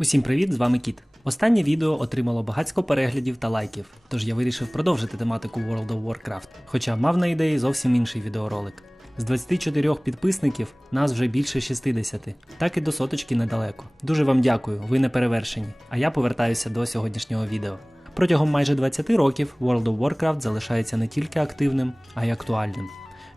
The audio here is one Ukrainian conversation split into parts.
Усім привіт, з вами Кіт. Останнє відео отримало багатько переглядів та лайків, тож я вирішив продовжити тематику World of Warcraft, хоча мав на ідеї зовсім інший відеоролик. З 24 підписників нас вже більше 60, так і до соточки недалеко. Дуже вам дякую, ви не перевершені. А я повертаюся до сьогоднішнього відео. Протягом майже 20 років World of Warcraft залишається не тільки активним, а й актуальним.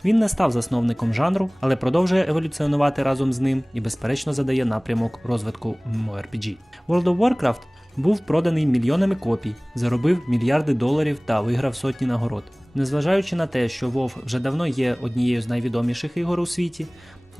Він не став засновником жанру, але продовжує еволюціонувати разом з ним і безперечно задає напрямок розвитку MMORPG. World of Warcraft був проданий мільйонами копій, заробив мільярди доларів та виграв сотні нагород. Незважаючи на те, що WoW вже давно є однією з найвідоміших ігор у світі,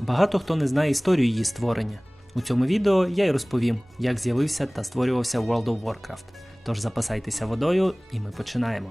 багато хто не знає історію її створення. У цьому відео я й розповім, як з'явився та створювався World of Warcraft. Тож запасайтеся водою, і ми починаємо.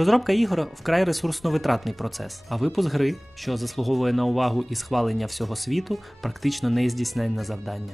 Розробка ігор вкрай ресурсно-витратний процес, а випуск гри, що заслуговує на увагу і схвалення всього світу, практично нездійсненне завдання.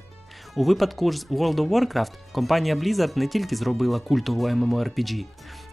У випадку ж з World of Warcraft компанія Blizzard не тільки зробила культову MMORPG,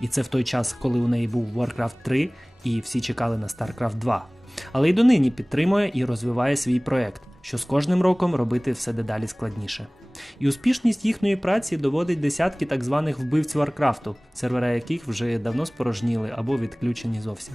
і це в той час, коли у неї був Warcraft 3 і всі чекали на StarCraft 2, але й донині підтримує і розвиває свій проект, що з кожним роком робити все дедалі складніше. І успішність їхньої праці доводить десятки так званих вбивць Варкрафту, сервера яких вже давно спорожніли або відключені зовсім.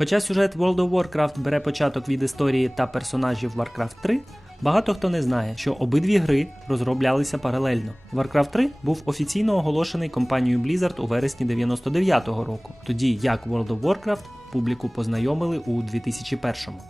Хоча сюжет World of Warcraft бере початок від історії та персонажів Warcraft 3, багато хто не знає, що обидві гри розроблялися паралельно. Warcraft 3 був офіційно оголошений компанією Blizzard у вересні 99-го року, тоді як World of Warcraft публіку познайомили у 2001-му.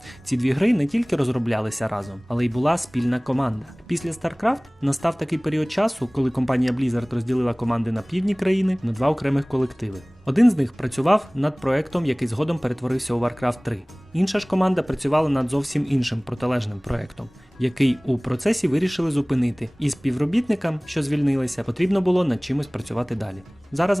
Ці дві гри не тільки розроблялися разом, але й була спільна команда. Після StarCraft настав такий період часу, коли компанія Blizzard розділила команди на півдні країни на два окремих колективи. Один з них працював над проектом, який згодом перетворився у Warcraft 3. Інша ж команда працювала над зовсім іншим протилежним проектом, який у процесі вирішили зупинити, і співробітникам, що звільнилися, потрібно було над чимось працювати далі. Зараз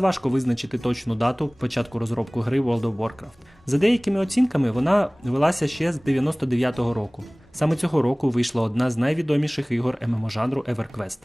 важко визначити точну дату початку розробку гри World of Warcraft. За деякими оцінками, вона велася ще з 99-го року. Саме цього року вийшла одна з найвідоміших ігор ММО жанру EverQuest.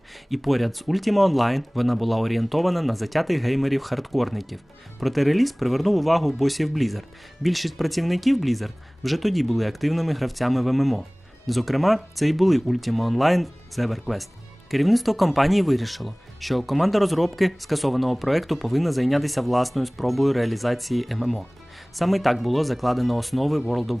І поряд з Ultima Online вона була орієнтована на затятих геймерів-хардкорників. Проте реліз привернув увагу босів Blizzard. Більшість працівників Blizzard вже тоді були активними гравцями в ММО. Зокрема, це і були Ultima Online з EverQuest. Керівництво компанії вирішило, що команда розробки скасованого проекту повинна зайнятися власною спробою реалізації ММО. Саме так було закладено основи World of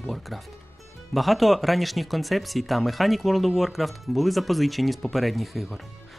Warcraft. Багато ранішніх концепцій та механік World of Warcraft були запозичені з попередніх ігор.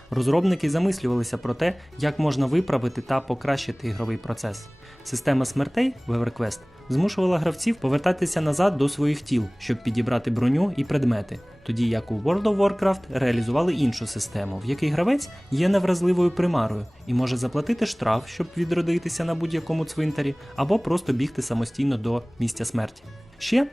Розробники замислювалися про те, як можна виправити та покращити ігровий процес. Система смертей в EverQuest змушувала гравців повертатися назад до своїх тіл, щоб підібрати броню і предмети, тоді як у World of Warcraft реалізували іншу систему, в якій гравець є невразливою примарою і може заплатити штраф, щоб відродитися на будь-якому цвинтарі, або просто бігти самостійно до місця смерті. Ще,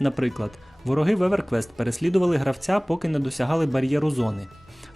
наприклад, вороги в EverQuest переслідували гравця, поки не досягали бар'єру зони,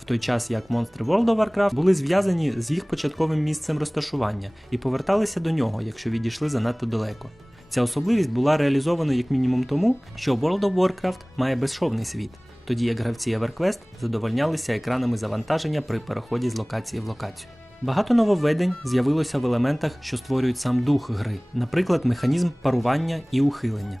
в той час як монстри World of Warcraft були зв'язані з їх початковим місцем розташування і поверталися до нього, якщо відійшли занадто далеко. Ця особливість була реалізована як мінімум тому, що World of Warcraft має безшовний світ, тоді як гравці EverQuest задовольнялися екранами завантаження при переході з локації в локацію. Багато нововведень з'явилося в елементах, що створюють сам дух гри, наприклад, механізм парування і ухилення.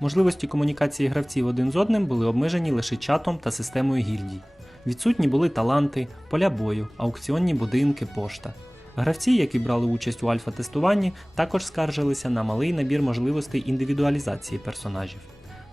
Можливості комунікації гравців один з одним були обмежені лише чатом та системою гільдій. Відсутні були таланти, поля бою, аукціонні будинки, пошта. Гравці, які брали участь у альфа-тестуванні, також скаржилися на малий набір можливостей індивідуалізації персонажів.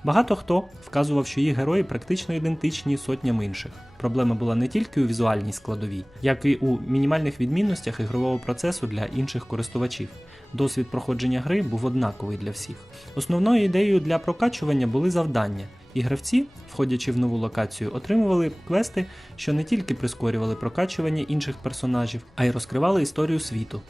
Багато хто вказував, що їх герої практично ідентичні сотням інших. Проблема була не тільки у візуальній складовій, як і у мінімальних відмінностях ігрового процесу для інших користувачів. Досвід проходження гри був однаковий для всіх. Основною ідеєю для прокачування були завдання, і гравці, входячи в нову локацію, отримували квести, що не тільки прискорювали прокачування інших персонажів, а й розкривали історію світу,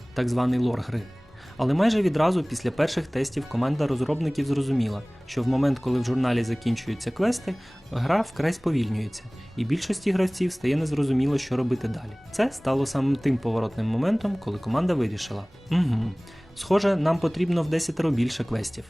так званий лор гри. Але майже відразу після перших тестів команда розробників зрозуміла, що в момент, коли в журналі закінчуються квести, гра вкрай сповільнюється, і більшості гравців стає незрозуміло, що робити далі. Це стало самим тим поворотним моментом, коли команда вирішила: угу, схоже, нам потрібно в 10 більше квестів.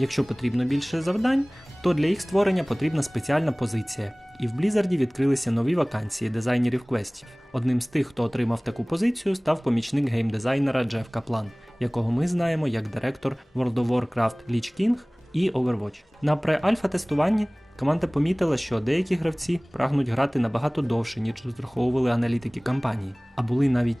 Якщо потрібно більше завдань, то для їх створення потрібна спеціальна позиція. І в Блізарді відкрилися нові вакансії дизайнерів квестів. Одним з тих, хто отримав таку позицію, став помічник геймдизайнера Джеф Каплан, якого ми знаємо як директор World of Warcraft Lich King і Overwatch. На пре-альфа тестуванні Команда помітила, що деякі гравці прагнуть грати набагато довше, ніж розраховували аналітики кампанії. А були навіть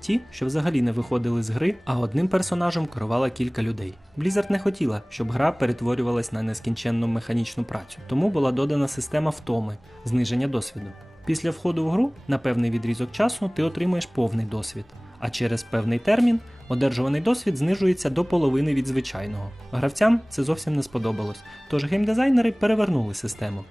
ті, що взагалі не виходили з гри, а одним персонажем керувала кілька людей. Blizzard не хотіла, щоб гра перетворювалась на нескінченну механічну працю, тому була додана система втоми, зниження досвіду. Після входу в гру на певний відрізок часу ти отримуєш повний досвід, а через певний термін одержуваний досвід знижується до половини від звичайного. Гравцям це зовсім не сподобалось, тож геймдизайнери перевернули систему.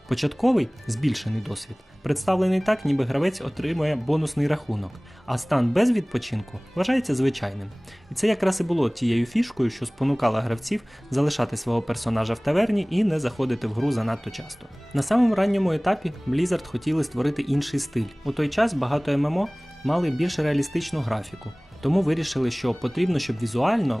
Початковий збільшений досвід представлений так, ніби гравець отримує бонусний рахунок, а стан без відпочинку вважається звичайним. І це якраз і було тією фішкою, що спонукала гравців залишати свого персонажа в таверні і не заходити в гру занадто часто. На самому ранньому етапі Blizzard хотіли створити інший стиль. У той час багато ММО мали більш реалістичну графіку. Тому вирішили, що потрібно, щоб візуально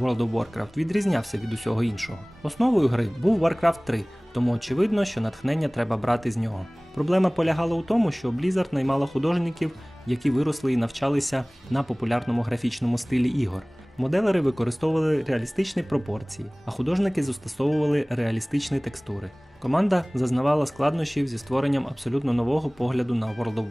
World of Warcraft відрізнявся від усього іншого. Основою гри був Warcraft 3, тому очевидно, що натхнення треба брати з нього. Проблема полягала у тому, що Blizzard наймала художників, які виросли і навчалися на популярному графічному стилі ігор. Моделери використовували реалістичні пропорції, а художники застосовували реалістичні текстури. Команда зазнавала складнощів зі створенням абсолютно нового погляду на World of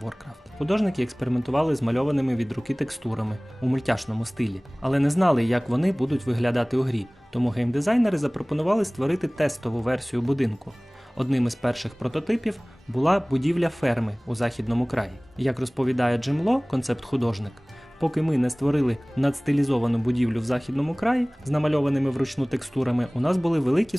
Warcraft. Художники експериментували з мальованими від руки текстурами у мультяшному стилі, але не знали, як вони будуть виглядати у грі, тому геймдизайнери запропонували створити тестову версію будинку. Одним із перших прототипів була будівля ферми у західному краї. Як розповідає Джим Ло, концепт-художник, поки ми не створили надстилізовану будівлю в західному краї з намальованими вручну текстурами, у нас були великі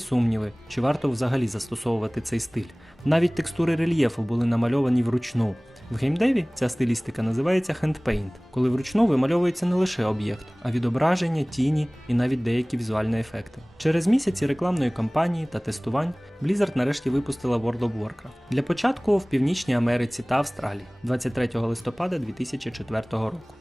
сумніви, чи варто взагалі застосовувати цей стиль. Навіть текстури рельєфу були намальовані вручну. В геймдеві ця стилістика називається handpaint, коли вручну вимальовується не лише об'єкт, а відображення, тіні і навіть деякі візуальні ефекти. Через місяці рекламної кампанії та тестувань Blizzard нарешті випустила World of Warcraft. Для початку в Північній Америці та Австралії 23 листопада 2004 року.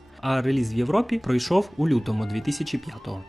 А реліз в Європі пройшов у лютому 2005-го.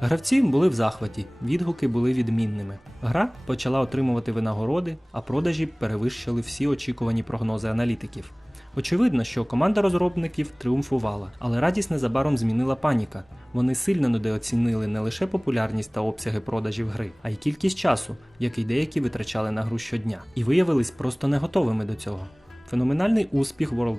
Гравці були в захваті, відгуки були відмінними. Гра почала отримувати винагороди, а продажі перевищили всі очікувані прогнози аналітиків. Очевидно, що команда розробників тріумфувала, але радість незабаром змінила паніка. Вони сильно недооцінили не лише популярність та обсяги продажів гри, а й кількість часу, який деякі витрачали на гру щодня, і виявились просто не готовими до цього. Феноменальний успіх World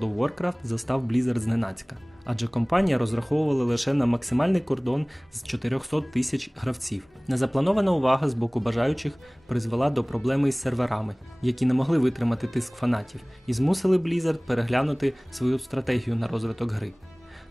of Warcraft застав Blizzard зненацька, адже компанія розраховувала лише на максимальний кордон з 400 тисяч гравців. Незапланована увага з боку бажаючих призвела до проблеми із серверами, які не могли витримати тиск фанатів, і змусили Blizzard переглянути свою стратегію на розвиток гри.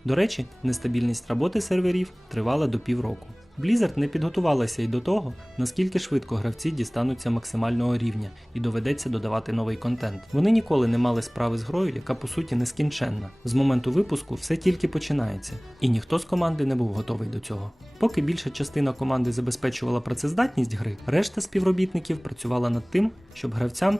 До речі, нестабільність роботи серверів тривала до півроку. Blizzard не підготувалася і до того, наскільки швидко гравці дістануться максимального рівня і доведеться додавати новий контент. Вони ніколи не мали справи з грою, яка по суті нескінченна. З моменту випуску все тільки починається, і ніхто з команди не був готовий до цього. Поки більша частина команди забезпечувала працездатність гри, решта співробітників працювала над тим, щоб гравцям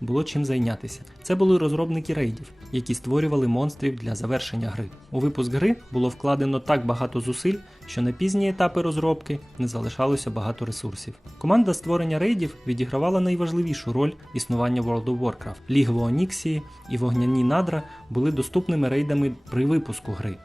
було чим зайнятися. Це були розробники рейдів, які створювали монстрів для завершення гри. У випуск гри було вкладено так багато зусиль, що на пізні етапи розробки не залишалося багато ресурсів. Команда створення рейдів відігравала найважливішу роль існування World of Warcraft. Лігво Оніксії і вогняні надра були доступними рейдами при випуску гри.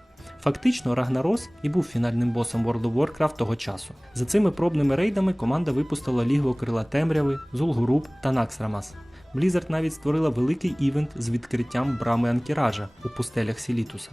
Фактично, Рагнарос і був фінальним босом World of Warcraft того часу. За цими пробними рейдами команда випустила Лігво Крила Темряви, Зулгуруб та Наксрамас. Blizzard навіть створила великий івент з відкриттям брами Анкіража у пустелях Сілітуса.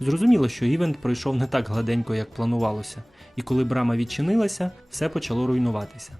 Зрозуміло, що івент пройшов не так гладенько, як планувалося, і коли брама відчинилася, все почало руйнуватися.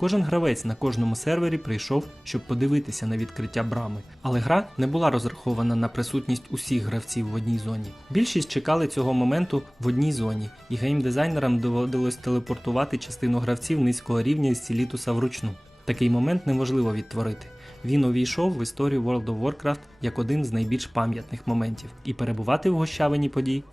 Кожен гравець на кожному сервері прийшов, щоб подивитися на відкриття брами, але гра не була розрахована на присутність усіх гравців в одній зоні. Більшість чекали цього моменту в одній зоні, і геймдизайнерам доводилось телепортувати частину гравців низького рівня з Сілітуса вручну. Такий момент неможливо відтворити. Він увійшов в історію World of Warcraft як один з найбільш пам'ятних моментів, і перебувати в гощавині подій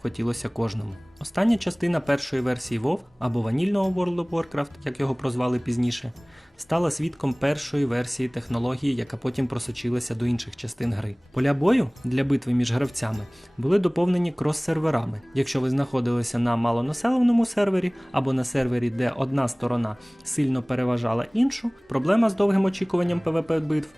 хотілося кожному. Остання частина першої версії WoW або ванільного World of Warcraft, як його прозвали пізніше, стала свідком першої версії технології, яка потім просочилася до інших частин гри. Поля бою для битви між гравцями були доповнені крос-серверами. Якщо ви знаходилися на малонаселеному сервері або на сервері, де одна сторона сильно переважала іншу, проблема з довгим очікуванням PvP битв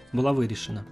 була вирішена.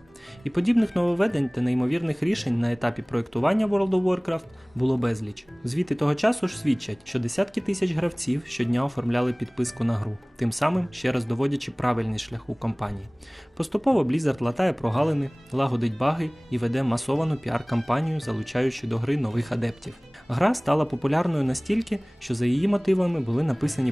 І подібних нововведень та неймовірних рішень на етапі проєктування World of Warcraft було безліч. Звіти того часу ж свідчать, що десятки тисяч гравців щодня оформляли підписку на гру, тим самим ще раз доводячи правильний шлях у компанії. Поступово Blizzard латає прогалини, лагодить баги і веде масовану піар-кампанію, залучаючи до гри нових адептів. Гра стала популярною настільки, що за її мотивами були написані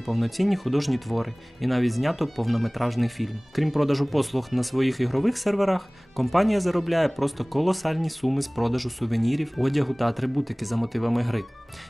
повноцінні художні твори і навіть знято повнометражний фільм. Крім продажу послуг на своїх ігрових серверах, компанія заробляє просто колосальні суми з продажу сувенірів, одягу та атрибутики за мотивами гри.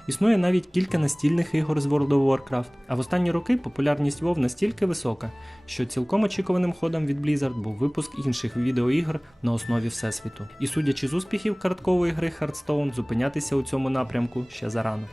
Існує навіть кілька настільних ігор з World of Warcraft, а в останні роки популярність WoW настільки висока, що цілком очікуваним ходом від Blizzard був випуск інших відеоігр на основі Всесвіту. І судячи з успіхів карткової гри Hearthstone, зупинятися у цьому напрямку ще зарано.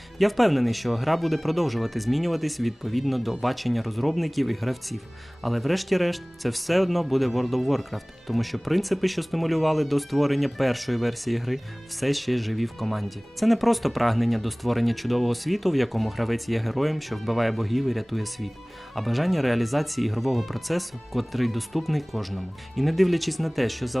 Я впевнений, що гра буде продовжувати змінюватись відповідно до бачення розробників і гравців, але врешті-решт це все одно буде World of Warcraft, тому що принципи, що стимулювали до створення першої версії гри, все ще живі в команді. Це не просто прагнення до створення чудового світу, в якому гравець є героєм, що вбиває богів і рятує світ, а бажання реалізації ігрового процесу, котрий доступний кожному. І не дивлячись на те, що за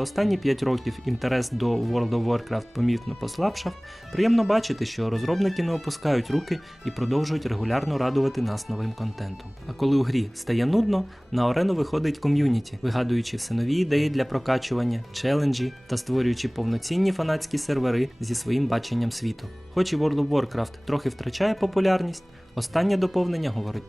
останні 5 років інтерес до World of Warcraft помітно послабшав, приємно бачити, що розробники не опускають руки і продовжують регулярно радувати нас новим контентом. А коли у грі стає нудно, на арену виходить ком'юніті, вигадуючи все нові ідеї для прокачування, челенджі та створюючи повноцінні фанатські сервери зі своїм баченням світу. Хоч і World of Warcraft трохи втрачає популярність, Останнє доповнення говорить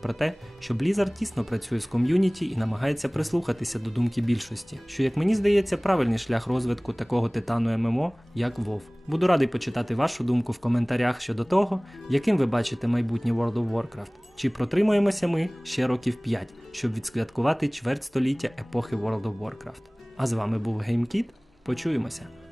про те, що Blizzard тісно працює з ком'юніті і намагається прислухатися до думки більшості, що, як мені здається, правильний шлях розвитку такого титану ММО, як WoW. Буду радий почитати вашу думку в коментарях щодо того, яким ви бачите майбутнє World of Warcraft, чи протримаємося ми ще років 5, щоб відсвяткувати чверть століття епохи World of Warcraft. А з вами був GameKit. Почуємося!